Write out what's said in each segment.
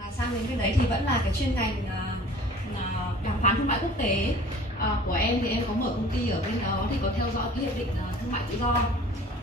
à, sang đến bên đấy thì vẫn là cái chuyên ngành uh, đàm phán thương mại quốc tế. À, của em thì em có mở công ty ở bên đó thì có theo dõi cái hiệp định uh, thương mại tự do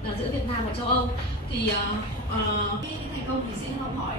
là giữa Việt Nam và châu Âu. Thì uh, uh, cái thành công thì sẽ học hỏi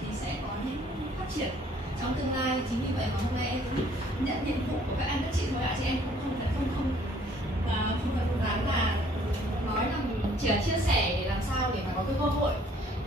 thì sẽ có những phát triển trong tương lai. Chính vì vậy mà hôm nay em nhận nhiệm vụ của các anh các chị thôi ạ chị em cũng không cần không không uh, không cần cố gắng là nói rằng chỉ là chia sẻ để làm sao để mà có cái cơ hội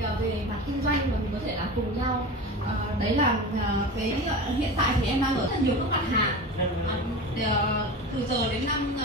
Ờ, về mặt kinh doanh mà mình có thể làm cùng nhau. À, đấy là ờ, cái hiện tại thì em đang ở rất là nhiều các mặt hàng. À, từ giờ đến năm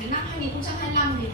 đến năm 2025 thì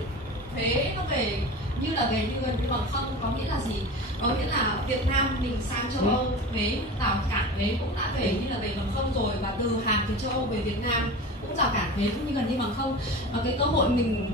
thuế nó về như là về như gần như bằng không có nghĩa là gì? Có nghĩa là Việt Nam mình sang châu Âu thuế rào cản thuế cũng đã về như là về bằng không rồi và từ hàng từ châu Âu về Việt Nam cũng rào cản thuế cũng như gần như bằng không. Và cái cơ hội mình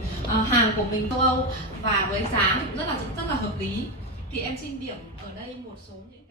hàng của mình châu Âu và với giá thì cũng rất là rất là hợp lý thì em xin điểm ở đây một số những